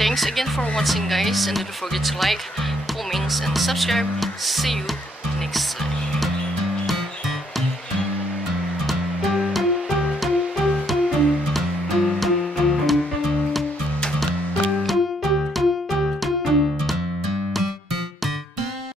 Thanks again for watching guys and don't forget to like, comments and subscribe. See you next time.